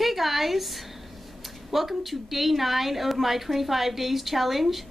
Hey guys, welcome to day 9 of my 25 days challenge.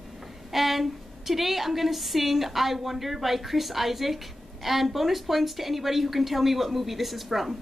And today I'm gonna sing I Wonder by Chris Isaak. And bonus points to anybody who can tell me what movie this is from.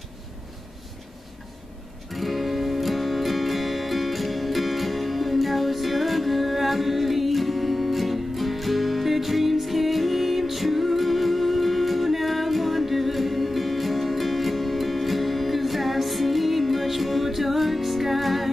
your dark sky.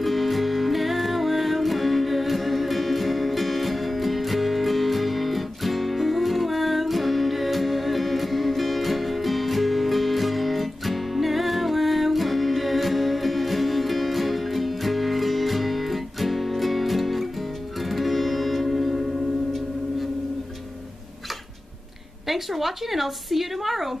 Thanks for watching and I'll see you tomorrow.